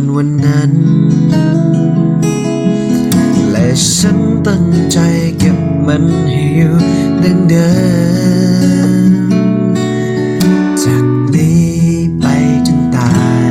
อนวันนั้น และฉันตั้งใจเก็บมันให้อยู่ดังเดิมจากนี้ไปจนตาย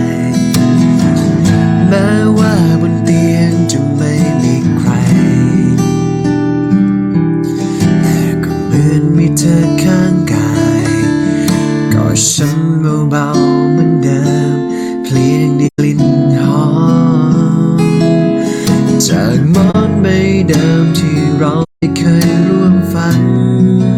แม้ว่าบนเตียงจะไม่มีใคร แต่ก็เหมือนมีเธอข้าง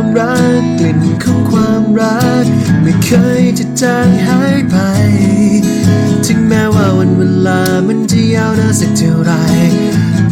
ความรัก กลิ่นของความรัก ไม่เคยจะจางหายไป ถึงแม้ว่าวันเวลามันจะยาวนานสักเท่าไร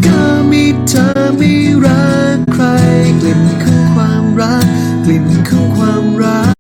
ก็มีเธอไม่รักใคร กลิ่นของความรัก กลิ่นของความรัก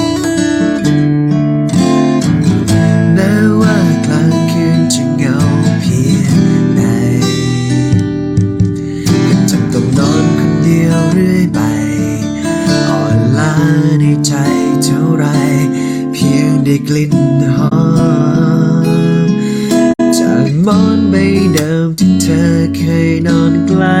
มอนใบเดิมที่เธอเคยนอนใกล้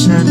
ฉัน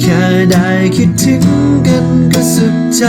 แค่ได้คิดถึงกันก็สุขใจ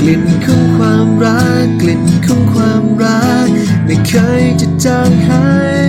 กลิ่นของความรัก กลิ่นของความรัก ไม่เคยจะจางหาย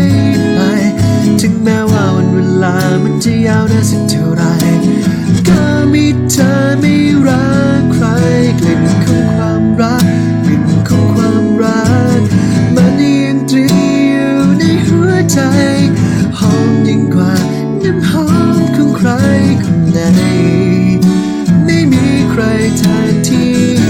ไป ถึงแม้ว่าวันเวลามันจะยาวนานสักเท่าไรก็มีเธอ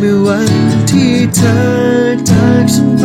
เมื่อวันที่เธอจากฉันไป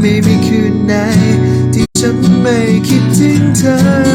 ไม่มีคืนไหนที่ฉันไม่คิดถึงเธอ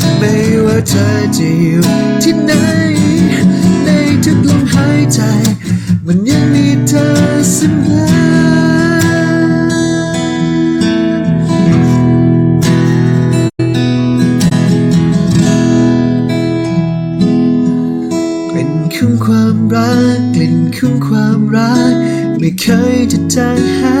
ของความรัก กลิ่นของความรัก ไม่เคยจะจางหา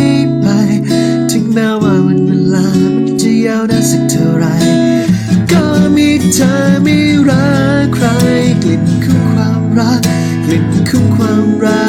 ยไป ถึงแม้ว่าวันเวลามันจะยาวนานสักเท่าไร ก็มีเธอไม่รักใคร กลิ่นของความรัก กลิ่นของความรัก